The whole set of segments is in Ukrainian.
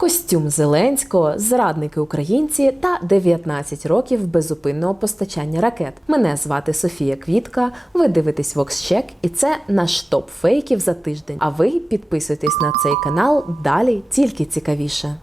костюм Зеленського, зрадники українці та 19 років безупинного постачання ракет. Мене звати Софія Квітка. Ви дивитесь VoxCheck і це наш топ фейків за тиждень. А ви підписуйтесь на цей канал. Далі тільки цікавіше.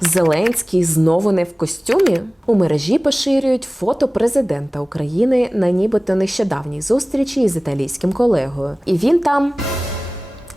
Зеленський знову не в костюмі. У мережі поширюють фото президента України на нібито нещодавній зустрічі із італійським колегою. І він там.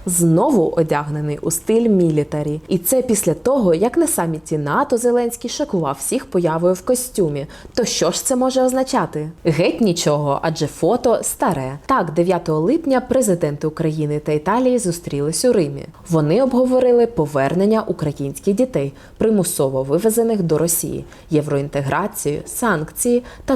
Знову одягнений у стиль мілітарі, і це після того, як на саміті НАТО Зеленський шокував всіх появою в костюмі. То що ж це може означати? Геть нічого, адже фото старе. Так, 9 липня президенти України та Італії зустрілись у Римі. Вони обговорили повернення українських дітей, примусово вивезених до Росії, євроінтеграцію, санкції та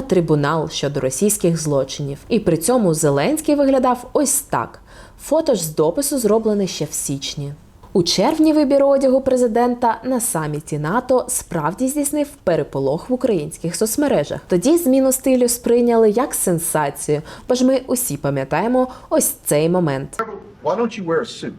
трибунал щодо російських злочинів. І при цьому Зеленський виглядав ось так. Фото ж з допису зроблене ще в січні. У червні вибір одягу президента на саміті НАТО справді здійснив переполох в українських соцмережах. Тоді зміну стилю сприйняли як сенсацію, бо ж ми усі пам'ятаємо ось цей момент. Why don't you wear a suit?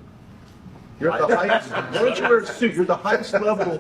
You're at the highest. Why don't you wear a suit? You're the highest level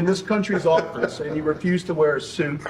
in this country's office, and you refuse to wear a suit.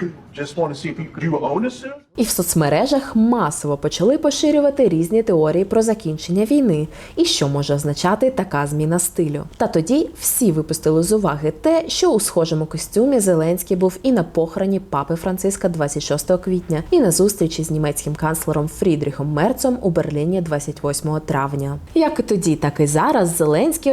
Just want to see if you do you own a suit. І в соцмережах масово почали поширювати різні теорії про закінчення війни і що може означати така зміна стилю. Та тоді всі випустили з уваги те, що у схожому костюмі Зеленський був і на похороні папи Франциска 26 квітня, і на зустрічі з німецьким канцлером Фрідріхом Мерцом у Берліні 28 травня. Як і тоді, так і зараз Зеленський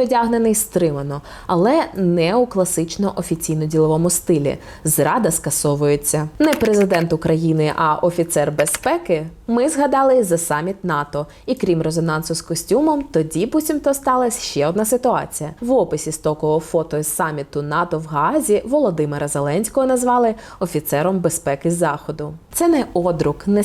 одягнений стримано, але не у класично офіційно діловому стилі. Зрада скасовується. Не президент України, а офіцер безпеки. Ми згадали за саміт НАТО, і крім резонансу з костюмом, тоді буцімто сталася ще одна ситуація. В описі стокового фото із саміту НАТО в Гаазі Володимира Зеленського назвали офіцером безпеки Заходу. Це не одрук, не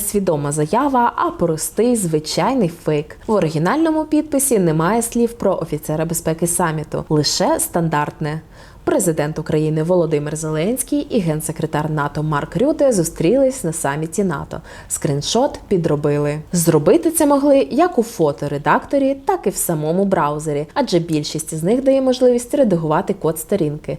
свідома заява, а простий звичайний фейк. В оригінальному підписі немає слів про офіцера безпеки саміту, лише стандартне. Президент України Володимир Зеленський і генсекретар НАТО Марк Рюте зустрілись на саміті НАТО. Скриншот підробили. Зробити це могли як у фоторедакторі, так і в самому браузері, адже більшість із них дає можливість редагувати код сторінки.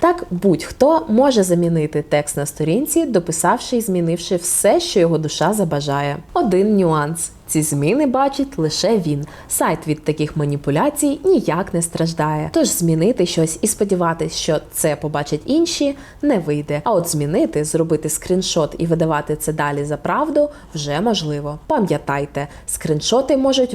Так будь-хто може замінити текст на сторінці, дописавши і змінивши все, що його душа забажає. Один нюанс. Ці зміни бачить лише він. Сайт від таких маніпуляцій ніяк не страждає. Тож змінити щось і сподіватись, що це побачать інші, не вийде. А от змінити, зробити скріншот і видавати це далі за правду вже можливо. Пам'ятайте, скріншоти можуть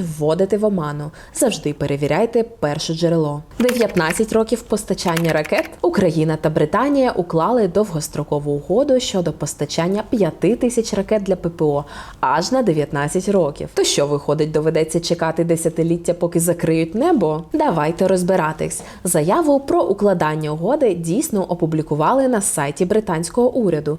вводити в оману. Завжди перевіряйте перше джерело. 19 років постачання ракет Україна та Британія уклали довгострокову угоду щодо постачання 5 тисяч ракет для ППО аж на 19 років. То що виходить, доведеться чекати десятиліття, поки закриють небо? Давайте розбиратись. Заяву про укладання угоди дійсно опублікували на сайті британського уряду.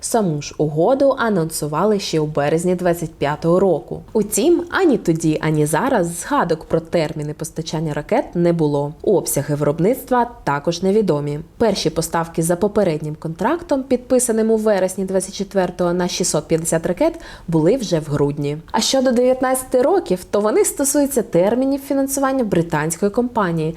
Саму ж угоду анонсували ще у березні 25-го року. Утім, ані тоді, ані зараз згадок про терміни постачання ракет не було. Обсяги виробництва також невідомі. Перші поставки за попереднім контрактом, підписаним у вересні 24-го на 650 ракет, були вже в грудні. А щодо 19 років, то вони стосуються термінів фінансування британської компанії,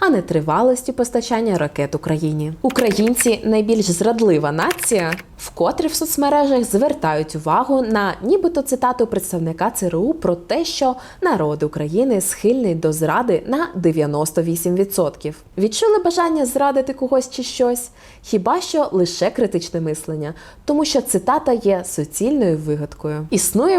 а не тривалості постачання ракет Україні. Українці найбільш зрадлива нація. Вкотре в соцмережах звертають увагу на нібито цитату представника ЦРУ про те, що народ України схильний до зради на 98%. Відчули бажання зрадити когось чи щось? Хіба що лише критичне мислення, тому що цитата є суцільною вигадкою. Існує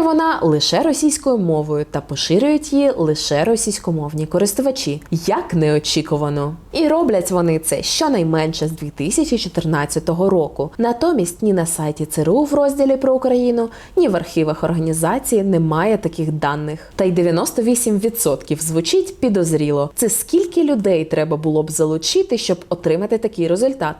вона лише російською мовою та поширюють її лише російськомовні користувачі. Як неочікувано. І роблять вони це щонайменше з 2014 року. Натомість ні на сайті ЦРУ в розділі про Україну, ні в архівах організації немає таких даних. Та й 98% звучить підозріло. Це скільки людей треба було б залучити, щоб отримати такий результат?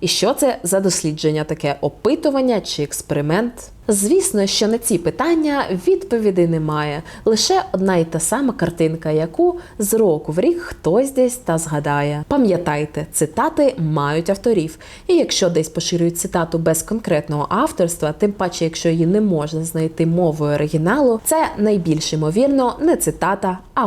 І що це за дослідження, таке опитування чи експеримент? Звісно, що на ці питання відповіді немає. Лише одна й та сама картинка, яку з року в рік хтось десь та згадає. Пам'ятайте, цитати мають авторів. І якщо десь поширюють цитату без конкретного авторства, тим паче, якщо її не можна знайти мовою оригіналу, це найбільш ймовірно не цитата, а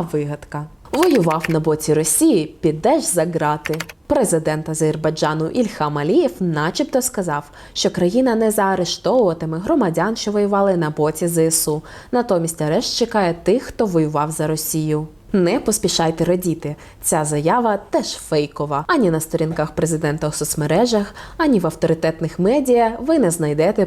вигадка. Воював на боці Росії, підеш за грати. Президент Азербайджану Ільхам Алієв начебто сказав, що країна не заарештовуватиме громадян, що воювали на боці ЗСУ. Натомість арешт чекає тих, хто воював за Росію. Не поспішайте радіти. Ця заява теж фейкова. Ані на сторінках президента у соцмережах, ані в авторитетних медіа ви не знайдете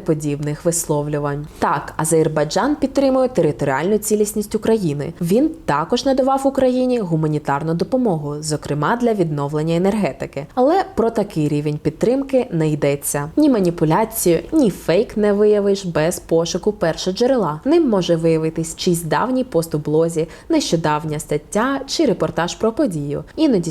подібних висловлювань. Так, Азербайджан підтримує територіальну цілісність України. Він також надавав Україні гуманітарну допомогу, зокрема для відновлення енергетики. Але про такий рівень підтримки не йдеться. Ні маніпуляцію, ні фейк не виявиш без пошуку першоджерела. Ним може виявитись чийсь давній пост у блозі, нещодавня стаття чи репортаж про подію. Іноді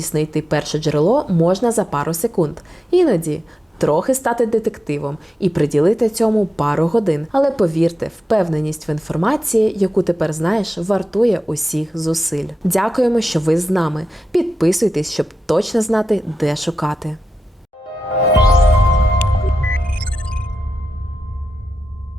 знайти перше джерело можна за пару секунд. Іноді. Трохи стати детективом і приділити цьому пару годин. Але повірте, впевненість в інформації, яку тепер знаєш, вартує усіх зусиль. Дякуємо, що ви з нами. Підписуйтесь, щоб точно знати, де шукати.